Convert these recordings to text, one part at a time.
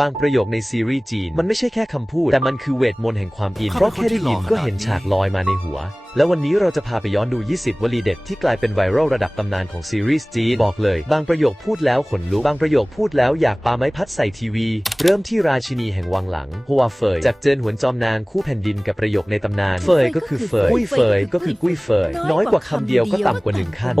บางประโยคในซีรีส์จีน มันไม่ใช่แค่คำพูด แต่มันคือเวทมนต์แห่งความอิน เพราะแค่ได้ยินก็เห็นฉากลอยมาในหัว แล้ววันนี้เราจะพาไปย้อนดู 20 วลีเด็ดที่กลายเป็นไวรัลระดับตำนานของซีรีส์จีน บอกเลย บางประโยคพูดแล้วขนลุก บางประโยคพูดแล้วอยากปาไม้พัดใส่ทีวี เริ่มที่ราชินีแห่งวังหลังฮัวเฟยจากเจินหวนจอมนางคู่แผ่นดินกับประโยคในตำนาน เฟยก็คือเฟยกุ้ยเฟยก็คือกุ้ยเฟย น้อยกว่าคำเดียวก็ต่ำกว่าหนึ่งขั้น โ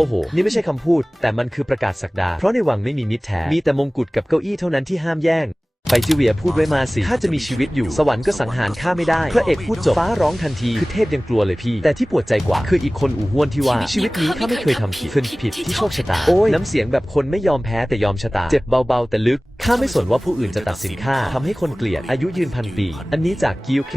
อ้โห นี่ไม่ใช่คำพูด แต่มันคือประกาศสักดา เพราะในวังไม่มีมิตรแท้ มีแต่มงกุฎกับเก้าอี้เท่านั้นที่ห้ามแย่ง ไปจิเวียพูดไว้มาสิ ถ้าจะมีชีวิตอยู่ สวรรค์ก็สังหารข้าไม่ได้ พระเอกพูดจบ ฟ้าร้องทันที คือเทพยังกลัวเลยพี่ แต่ที่ปวดใจกว่า คืออีกคนอู่ห้วนที่ว่า ชีวิตนี้ข้าไม่เคยทำผิดเพิ่นผิดที่โชคชะตา โอ้ย น้ำเสียงแบบคนไม่ยอมแพ้แต่ยอมชะตา เจ็บเบาๆ แต่ลึก ข้าไม่สนว่าผู้อื่นจะตัดสินข้าทำให้คนเกลียด อายุยืนพันปี อันนี้จากกิวเค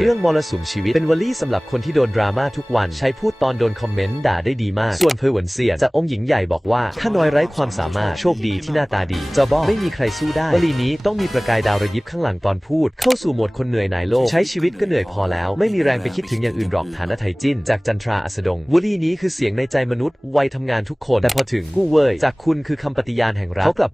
เรื่องมรสุมชีวิต เป็นวลีสำหรับคนที่โดนดราม่าทุกวัน ใช้พูดตอนโดนคอมเมนต์ด่าได้ดีมาก ส่วนเพอเหวินเซียนจากองค์หญิงใหญ่บอกว่าข้าน้อยไร้ความสามารถ โชคดีที่หน้าตาดีจะบอกไม่มีใครสู้ได้วลีนี้ต้องมีประกายดาวระยิบข้างหลังตอนพูด เข้าสู่โหมดคนเหนื่อยหน่ายโลก ใช้ชีวิตก็เหนื่อยพอแล้ว ไม่มีแรงไปคิดถึงอย่างอื่นหรอกฐานะไทยจิ้น จากจันทราอัสดงวลีนี้คือเสียงในใจมนุษย์วัยทำงานทุกคน แต่พอถึงกู้เว่ยจากคุณคือคำปฏิญาณแห่งรักเขากลับ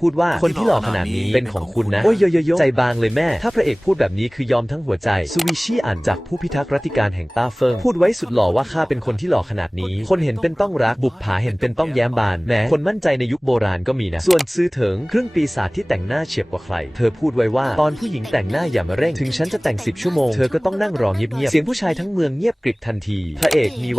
พูดว่าคนที่หล่อขนาดนี้เป็นของคุณนะโอ้ยโยโยโยใจบางเลยแม่ ถ้าพระเอกพูดแบบนี้คือยอมทั้งหัวใจซูวิชีอ่านจากผู้พิทักษ์รัติการแห่งต้าเฟิงพูดไว้สุดหล่อว่าข้าเป็นคนที่หล่อขนาดนี้ คนเห็นเป็นต้องรักบุปผาเห็นเป็นต้องแย้มบานแหมคนมั่นใจในยุคโบราณก็มีนะส่วนซื้อเถิงเครื่องปีศาจที่แต่งหน้าเฉียบกว่าใคร เธอพูดไว้ว่าตอนผู้หญิงแต่งหน้าอย่ามาเร่ง ถึงฉันจะแต่ง 10 ชั่วโมง เธอก็ต้องนั่งรอเงียบๆ เสียงผู้ชายทั้งเมืองเงียบกริบทันที พระเอกมีไ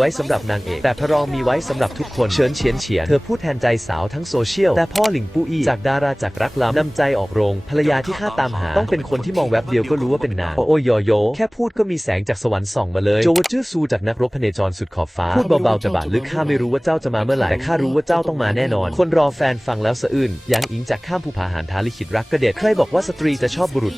ว้สำหรับนางเอก แต่พระรองมีไว้สำหรับทุกคน เฉินเฉียนเฉียน เธอพูดแทนใจสาวทั้งโซเชียล แต่พ่อหลิงปูอี้จากดาราจากรักล้ำนำใจออกโรง ภรรยาที่ข้าตามหา ต้องเป็นคนที่มองแวบเดียวก็รู้ว่าเป็นนางโอ้ยโยโยแค่พูดก็มีแสงจากสวรรค์ส่องมาเลย โจวจื้อซูจากนักรบพเนจรสุดขอบฟ้า พูดเบาๆแต่บาดลึกข้าไม่รู้ว่าเจ้าจะมาเมื่อไหร่ แต่ข้ารู้ว่าเจ้าต้องมาแน่นอน คนรอแฟนฟังแล้วสะอื้นยางอิงจากข้ามภูผาหารท้าลิขิตรักกระเด็ดใครบอกว่าสตรีจะชอบอบุรุษ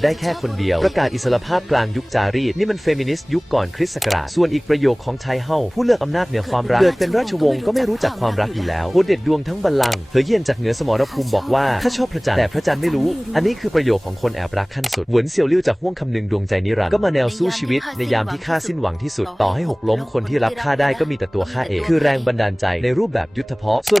ได้แค่คนเดียว ประกาศอิสรภาพกลางยุคจารีตนี่มันเฟมินิสต์ยุคก่อนคริสต์ศักราชส่วนอีกประโยคของไทเฮาผู้เลือกอำนาจเหนือความรักเกิดเป็นราชวงศ์ก็ไม่รู้จักความรักอยู่แล้วโคเด็ดดวงทั้งบัลลังก์เธอเยี่ยนจากเหนือสมรภูมิบอกว่าถ้าชอบพระจันทร์แต่พระจันทร์ไม่รู้ อันนี้คือประโยคของคนแอบรักขั้นสุดหวนเซียวลิ่วจากห่วงคำนึงดวงใจนิรันดร์ก็มาแนวสู้ชีวิตในยามที่ข้าสิ้นหวังที่สุดต่อให้หกล้มคนที่รับข้าได้ก็มีแต่ตัวข้าเอง คือแรงบันดาลใจในรูปแบบยุทธภพส่ว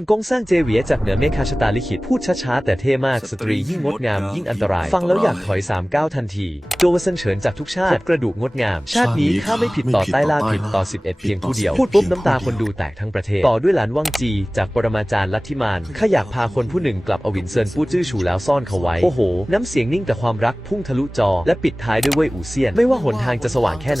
นกงสร้างเจเวียจากเหนือเมฆาชตาลิขิตพูดช้าๆแต่เท่มากสตรียิ่งงดงามยิ่งอันตราย ฟังแล้วอยากถอย3ามก้าวทันทีโจวเซินเฉินจากทุกชาติกระดูกงดงาม ชาตินี้ข้าไม่ผิดต่อใต้ล่าผิดต่อ 11 เพียงผู้เดียว พูดปุ๊บน้ำตาคนดูแตกทั้งประเทศ ต่อด้วยหลานว่างจี จากปรมาจารย์ลัทธิมานข้าอยากพาคนผู้หนึ่งกลับเอาหวินเซินปู้จื้อฉูแล้วซ่อนเขาไว้ โอ้โห น้ำเสียงนิ่งแต่ความรักพุ่งทะลุจอ และปิดท้ายด้วยเว่ยอู่เซียน ไม่ว่าหนทางจะสว่างแค่ไ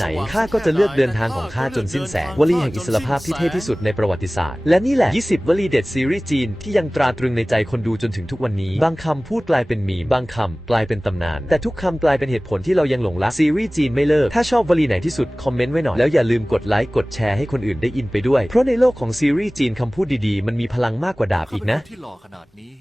หนข้าก็จะเลือกเดินทางของข้าจนสิ้นแสงวลีแห่งอิสรภาพที่เท่ที่สุดในประวัติศาสตร์ และนี่แหละ 20 วลีเด็ดซีรีส์จีนที่ยังตราตรึงในใจคนดูจนถึงทุกวันนี้ บางคำพูดกลายเป็นมีมบางคำกลายเป็นตำนานแต่ทุกคำกลายเป็นเหตุผลที่เรายังหลงรักซีรีส์จีนไม่เลิก ถ้าชอบวลีไหนที่สุดคอมเมนต์ไว้หน่อย แล้วอย่าลืมกดไลค์กดแชร์ให้คนอื่นได้อินไปด้วย เพราะในโลกของซีรีส์จีนคำพูดดีๆ มันมีพลังมากกว่าดาบอีกนะที่หล่อขนาดนี้